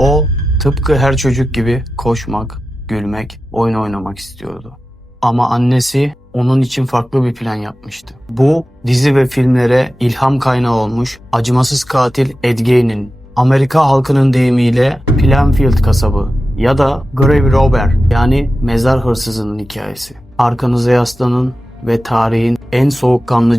O tıpkı her çocuk gibi koşmak, gülmek, oyun oynamak istiyordu. Ama annesi onun için farklı bir plan yapmıştı. Bu dizi ve filmlere ilham kaynağı olmuş acımasız katil Ed Gein'in Amerika halkının deyimiyle Plainfield kasabı ya da Grave Robber yani mezar hırsızının hikayesi. Arkanıza yaslanın ve tarihin en soğukkanlı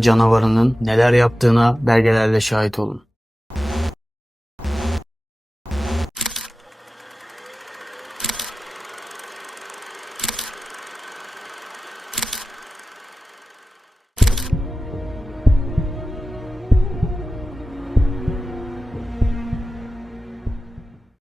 canavarının neler yaptığına belgelerle şahit olun.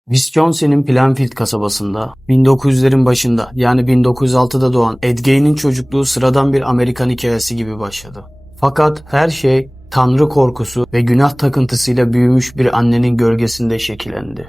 Wisconsin'in Plainfield kasabasında 1900'lerin başında yani 1906'da doğan Ed Gein'in çocukluğu sıradan bir Amerikan hikayesi gibi başladı. Fakat her şey tanrı korkusu ve günah takıntısıyla büyümüş bir annenin gölgesinde şekillendi.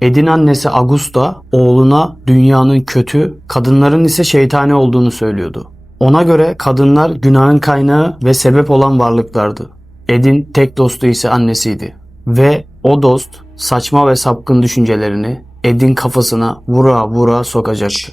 Ed'in annesi Augusta oğluna dünyanın kötü, kadınların ise şeytani olduğunu söylüyordu. Ona göre kadınlar günahın kaynağı ve sebep olan varlıklardı. Ed'in tek dostu ise annesiydi. Ve o dost saçma ve sapkın düşüncelerini Ed'in kafasına vura vura sokacaktı.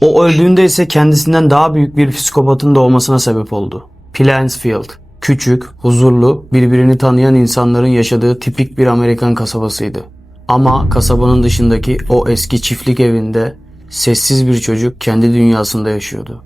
O öldüğünde ise kendisinden daha büyük bir psikopatın doğmasına sebep oldu. Plansfield, küçük, huzurlu, birbirini tanıyan insanların yaşadığı tipik bir Amerikan kasabasıydı. Ama kasabanın dışındaki o eski çiftlik evinde sessiz bir çocuk kendi dünyasında yaşıyordu.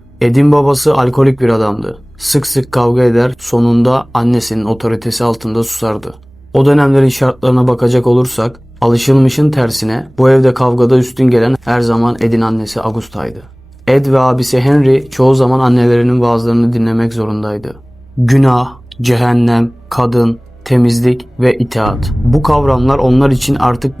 Ed'in babası alkolik bir adamdı. Sık sık kavga eder, sonunda annesinin otoritesi altında susardı. O dönemlerin şartlarına bakacak olursak, alışılmışın tersine bu evde kavgada üstün gelen her zaman Ed'in annesi Augusta'ydı. Ed ve abisi Henry çoğu zaman annelerinin vaazlarını dinlemek zorundaydı. Günah, cehennem, kadın, temizlik ve itaat. Bu kavramlar onlar için artık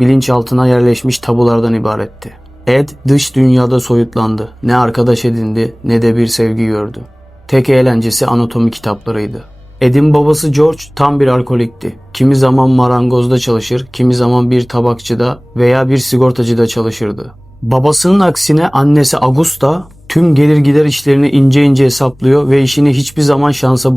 bilinçaltına yerleşmiş tabulardan ibaretti. Ed dış dünyada soyutlandı. Ne arkadaş edindi ne de bir sevgi gördü. Tek eğlencesi anatomi kitaplarıydı. Ed'in babası George tam bir alkolikti. Kimi zaman marangozda çalışır, kimi zaman bir tabakçıda veya bir sigortacıda çalışırdı. Babasının aksine annesi Augusta tüm gelir gider işlerini ince ince hesaplıyor ve işini hiçbir zaman şansa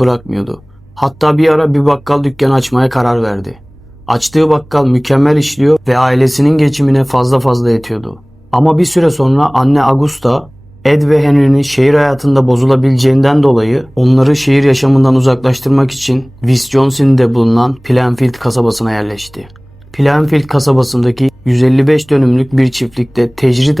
bırakmıyordu. Hatta bir ara bir bakkal dükkanı açmaya karar verdi. Açtığı bakkal mükemmel işliyor ve ailesinin geçimine fazla fazla yetiyordu. Ama bir süre sonra anne Augusta Ed ve Henry'nin şehir hayatında bozulabileceğinden dolayı onları şehir yaşamından uzaklaştırmak için Wisconsin'de bulunan Plainfield kasabasına yerleşti. Plainfield kasabasındaki 155 dönümlük bir çiftlikte tecrit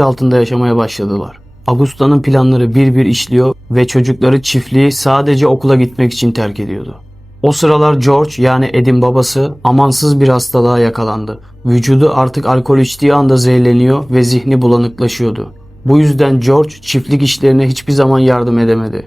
altında yaşamaya başladılar. Augusta'nın planları bir bir işliyor ve çocukları çiftliği sadece okula gitmek için terk ediyordu. O sıralar George yani Ed'in babası amansız bir hastalığa yakalandı. Vücudu artık alkol içtiği anda zehirleniyor ve zihni bulanıklaşıyordu. Bu yüzden George çiftlik işlerine hiçbir zaman yardım edemedi.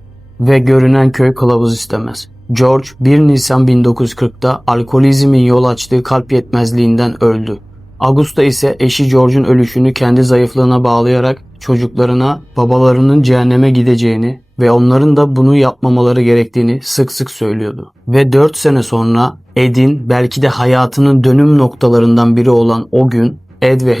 Ve görünen köy kılavuz istemez. George 1 Nisan 1940'da alkolizmin yol açtığı kalp yetmezliğinden öldü. Augusta ise eşi George'un ölüşünü kendi zayıflığına bağlayarak çocuklarına babalarının cehenneme gideceğini ve onların da bunu yapmamaları gerektiğini sık sık söylüyordu. Ve 4 sene sonra Ed'in belki de hayatının dönüm noktalarından biri olan o gün Ed ve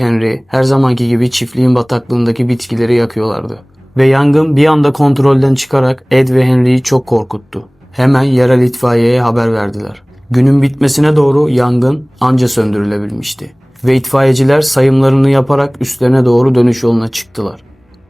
Henry her zamanki gibi çiftliğin bataklığındaki bitkileri yakıyorlardı. Ve yangın bir anda kontrolden çıkarak Ed ve Henry'yi çok korkuttu. Hemen yerel itfaiyeye haber verdiler. Günün bitmesine doğru yangın anca söndürülebilmişti. Ve itfaiyeciler sayımlarını yaparak üstlerine doğru dönüş yoluna çıktılar.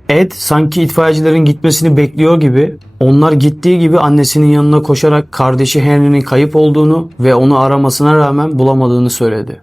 Ed sanki itfaiyecilerin gitmesini bekliyor gibi onlar gittiği gibi annesinin yanına koşarak kardeşi Henry'nin kayıp olduğunu ve onu aramasına rağmen bulamadığını söyledi.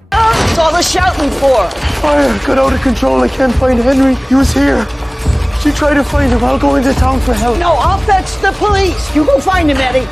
What's all the shouting for? Fire got out of control. I can't find Henry. He was here. You try to find him. I'll go into town for help. No, I'll fetch the police. You go find him, Eddie.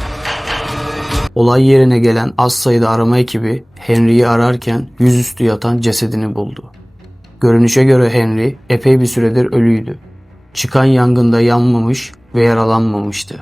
Olay yerine gelen az sayıda arama ekibi Henry'yi ararken yüzüstü yatan cesedini buldu. Görünüşe göre Henry epey bir süredir ölüydü. Çıkan yangında yanmamış ve yaralanmamıştı.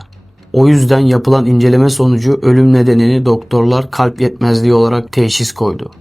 O yüzden yapılan inceleme sonucu ölüm nedenini doktorlar kalp yetmezliği olarak teşhis koydu.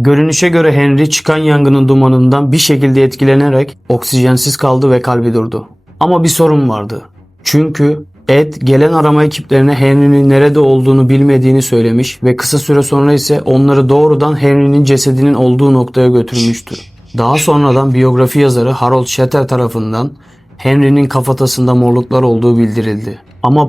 Görünüşe göre Henry çıkan yangının dumanından bir şekilde etkilenerek oksijensiz kaldı ve kalbi durdu. Ama bir sorun vardı. Çünkü Ed gelen arama ekiplerine Henry'nin nerede olduğunu bilmediğini söylemiş ve kısa süre sonra ise onları doğrudan Henry'nin cesedinin olduğu noktaya götürmüştü. Daha sonradan biyografi yazarı Harold Shatter tarafından Henry'nin kafatasında morluklar olduğu bildirildi. Ama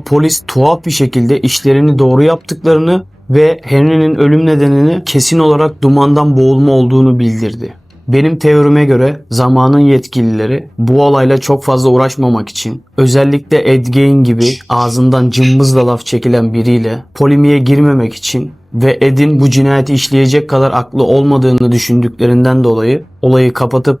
polis tuhaf bir şekilde işlerini doğru yaptıklarını ve Henry'nin ölüm nedenini kesin olarak dumandan boğulma olduğunu bildirdi. Benim teorime göre zamanın yetkilileri bu olayla çok fazla uğraşmamak için özellikle Ed Gein gibi ağzından cımbızla laf çekilen biriyle polimiğe girmemek için ve Ed'in bu cinayeti işleyecek kadar aklı olmadığını düşündüklerinden dolayı olayı kapatıp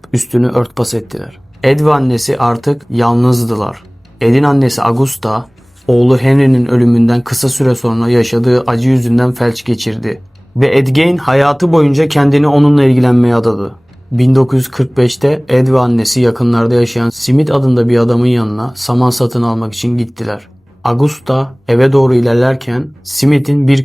üstünü örtbas ettiler. Ed ve annesi artık yalnızdılar. Ed'in annesi Augusta oğlu Henry'nin ölümünden kısa süre sonra yaşadığı acı yüzünden felç geçirdi ve Ed Gein hayatı boyunca kendini onunla ilgilenmeye adadı. 1945'te Ed ve annesi yakınlarda yaşayan Smith adında bir adamın yanına saman satın almak için gittiler. Augusta eve doğru ilerlerken Smith'in bir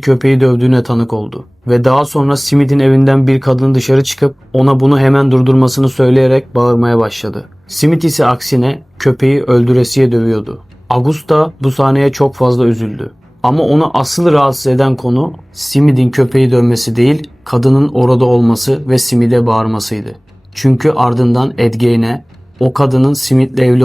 köpeği dövdüğüne tanık oldu ve daha sonra Smith'in evinden bir kadın dışarı çıkıp ona bunu hemen durdurmasını söyleyerek bağırmaya başladı. Smith ise aksine köpeği öldüresiye dövüyordu. Augusta bu sahneye çok fazla üzüldü. Ama onu asıl rahatsız eden konu Smith'in köpeği dönmesi değil, kadının orada olması ve Smith'e bağırmasıydı. Çünkü ardından Ed Gein'e o kadının Smith'le evli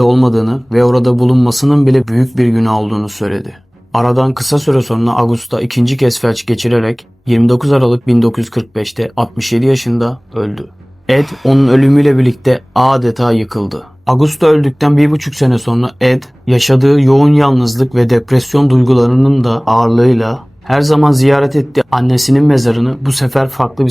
olmadığını ve orada bulunmasının bile büyük bir günah olduğunu söyledi. Aradan kısa süre sonra Augusta ikinci kez felç geçirerek 29 Aralık 1945'te 67 yaşında öldü. Ed onun ölümüyle birlikte adeta yıkıldı. Augusta öldükten bir buçuk sene sonra Ed yaşadığı yoğun yalnızlık ve depresyon duygularının da ağırlığıyla her zaman ziyaret ettiği annesinin mezarını bu sefer farklı bir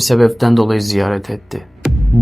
sebepten dolayı ziyaret etti.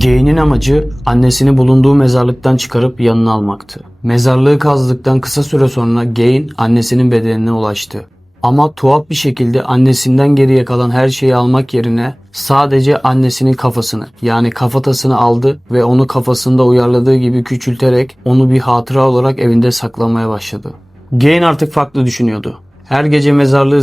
Gain'in amacı annesini bulunduğu mezarlıktan çıkarıp yanına almaktı. Mezarlığı kazdıktan kısa süre sonra Gain annesinin bedenine ulaştı. Ama tuhaf bir şekilde annesinden geriye kalan her şeyi almak yerine sadece annesinin kafasını yani kafatasını aldı ve onu kafasında uyarladığı gibi küçülterek onu bir hatıra olarak evinde saklamaya başladı. Gain artık farklı düşünüyordu. Her gece mezarlığı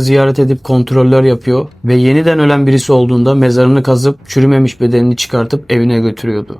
ziyaret edip kontroller yapıyor ve yeniden ölen birisi olduğunda mezarını kazıp çürümemiş bedenini çıkartıp evine götürüyordu.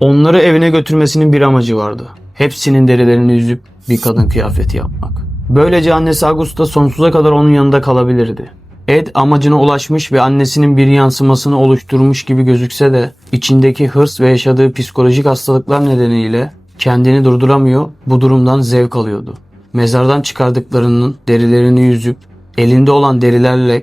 Onları evine götürmesinin bir amacı vardı. Hepsinin derilerini yüzüp bir kadın kıyafeti yapmak. Böylece annesi Augusta sonsuza kadar onun yanında kalabilirdi. Ed amacına ulaşmış ve annesinin bir yansımasını oluşturmuş gibi gözükse de içindeki hırs ve yaşadığı psikolojik hastalıklar nedeniyle kendini durduramıyor, bu durumdan zevk alıyordu. Mezardan çıkardıklarının derilerini yüzüp elinde olan derilerle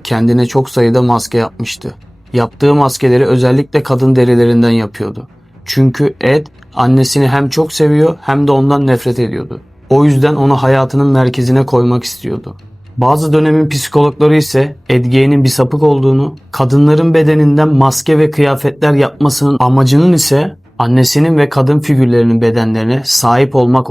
kendine çok sayıda maske yapmıştı. Yaptığı maskeleri özellikle kadın derilerinden yapıyordu. Çünkü Ed annesini hem çok seviyor hem de ondan nefret ediyordu. O yüzden onu hayatının merkezine koymak istiyordu. Bazı dönemin psikologları ise Ed Gein'in bir sapık olduğunu, kadınların bedeninden maske ve kıyafetler yapmasının amacının ise annesinin ve kadın figürlerinin bedenlerine sahip olmak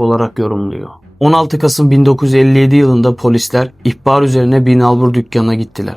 olarak yorumluyor. 16 Kasım 1957 yılında polisler ihbar üzerine Bin Albur dükkanına gittiler.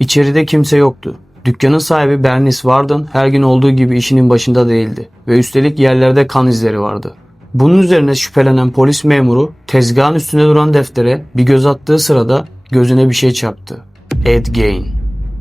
İçeride kimse yoktu. Dükkanın sahibi Bernice Warden her gün olduğu gibi işinin başında değildi ve üstelik yerlerde kan izleri vardı. Bunun üzerine şüphelenen polis memuru tezgahın üstünde duran deftere bir göz attığı sırada gözüne bir şey çarptı. Ed Gain.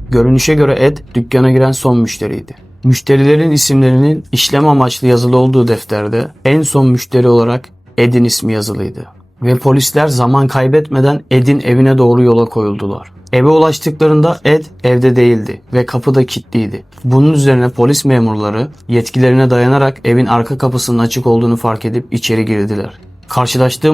Görünüşe göre Ed dükkana giren son müşteriydi. Müşterilerin isimlerinin işlem amaçlı yazılı olduğu defterde en son müşteri olarak Ed'in ismi yazılıydı. Ve polisler zaman kaybetmeden Ed'in evine doğru yola koyuldular. Eve ulaştıklarında Ed evde değildi ve kapı da kilitliydi. Bunun üzerine polis memurları yetkilerine dayanarak evin arka kapısının açık olduğunu fark edip içeri girdiler. Karşılaştığı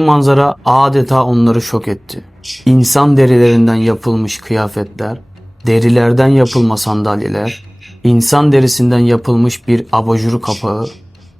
manzara adeta onları şok etti. İnsan derilerinden yapılmış kıyafetler, derilerden yapılma sandalyeler, insan derisinden yapılmış bir abajur kapağı,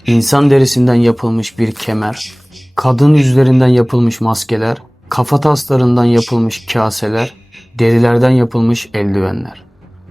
insan derisinden yapılmış bir kemer, kadın yüzlerinden yapılmış maskeler, kafa taslarından yapılmış kaseler, derilerden yapılmış eldivenler.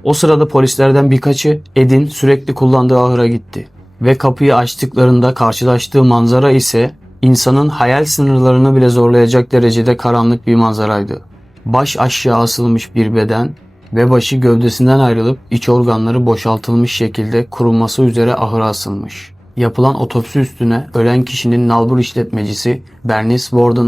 O sırada polislerden birkaçı Ed'in sürekli kullandığı ahıra gitti. Ve kapıyı açtıklarında karşılaştığı manzara ise insanın hayal sınırlarını bile zorlayacak derecede karanlık bir manzaraydı. Baş aşağı asılmış bir beden ve başı gövdesinden ayrılıp iç organları boşaltılmış şekilde kurulması üzere ahıra asılmış. Yapılan otopsi üstüne ölen kişinin nalbur işletmecisi Bernice Warden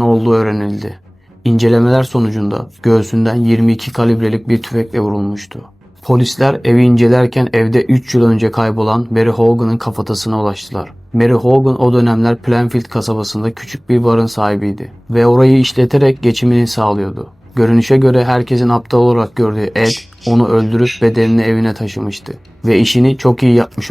olduğu öğrenildi. İncelemeler sonucunda göğsünden 22 kalibrelik bir tüfekle vurulmuştu. Polisler evi incelerken evde 3 yıl önce kaybolan Mary Hogan'ın kafatasına ulaştılar. Mary Hogan o dönemler Plainfield kasabasında küçük bir barın sahibiydi ve orayı işleterek geçimini sağlıyordu. Görünüşe göre herkesin aptal olarak gördüğü Ed onu öldürüp bedenini evine taşımıştı ve işini çok iyi yapmış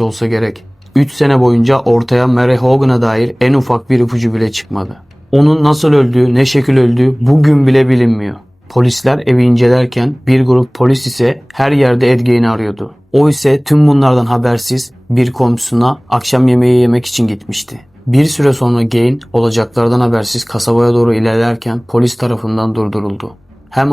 olsa gerek. 3 sene boyunca ortaya Mary Hogan'a dair en ufak bir ipucu bile çıkmadı. Onun nasıl öldüğü, ne şekil öldüğü bugün bile bilinmiyor. Polisler evi incelerken bir grup polis ise her yerde Ed Gein'i arıyordu. O ise tüm bunlardan habersiz bir komşusuna akşam yemeği yemek için gitmişti. Bir süre sonra Gain olacaklardan habersiz kasabaya doğru ilerlerken polis tarafından durduruldu. Hem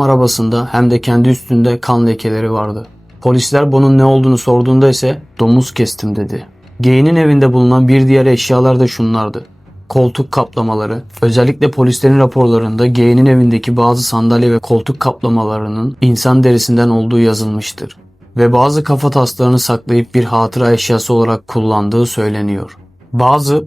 arabasında hem de kendi üstünde kan lekeleri vardı. Polisler bunun ne olduğunu sorduğunda ise domuz kestim dedi. Gain'in evinde bulunan bir diğer eşyalar da şunlardı. Koltuk kaplamaları, özellikle polislerin raporlarında Gain'in evindeki bazı sandalye ve koltuk kaplamalarının insan derisinden olduğu yazılmıştır. Ve bazı kafa taslarını saklayıp bir hatıra eşyası olarak kullandığı söyleniyor. Bazı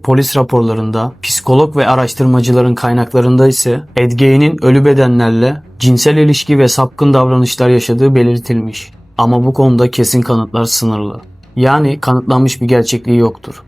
polis raporlarında, psikolog ve araştırmacıların kaynaklarında ise Ed Gein'in ölü bedenlerle cinsel ilişki ve sapkın davranışlar yaşadığı belirtilmiş. Ama bu konuda kesin kanıtlar sınırlı. Yani kanıtlanmış bir gerçekliği yoktur.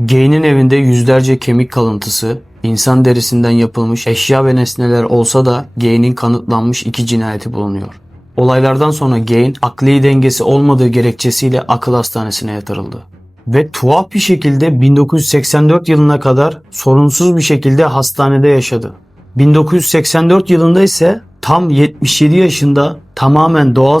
Gein'in evinde yüzlerce kemik kalıntısı, insan derisinden yapılmış eşya ve nesneler olsa da Gein'in kanıtlanmış iki cinayeti bulunuyor. Olaylardan sonra Gain akli dengesi olmadığı gerekçesiyle akıl hastanesine yatırıldı. Ve tuhaf bir şekilde 1984 yılına kadar sorunsuz bir şekilde hastanede yaşadı. 1984 yılında ise tam 77 yaşında tamamen doğal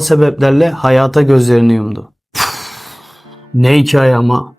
sebeplerle hayata gözlerini yumdu. ne hikaye ama.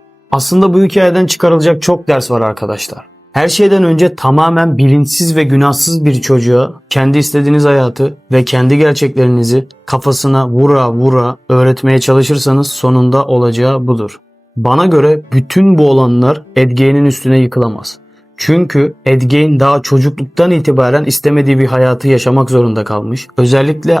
Aslında bu hikayeden çıkarılacak çok ders var arkadaşlar. Her şeyden önce tamamen bilinçsiz ve günahsız bir çocuğa kendi istediğiniz hayatı ve kendi gerçeklerinizi kafasına vura vura öğretmeye çalışırsanız sonunda olacağı budur. Bana göre bütün bu olanlar Ed üstüne yıkılamaz. Çünkü Ed daha çocukluktan itibaren istemediği bir hayatı yaşamak zorunda kalmış. Özellikle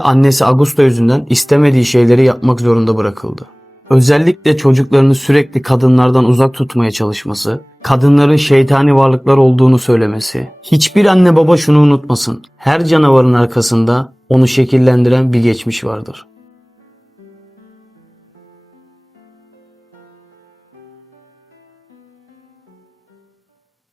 annesi Augusta yüzünden istemediği şeyleri yapmak zorunda bırakıldı. Özellikle çocuklarını sürekli kadınlardan uzak tutmaya çalışması, kadınların şeytani varlıklar olduğunu söylemesi. Hiçbir anne baba şunu unutmasın. Her canavarın arkasında onu şekillendiren bir geçmiş vardır.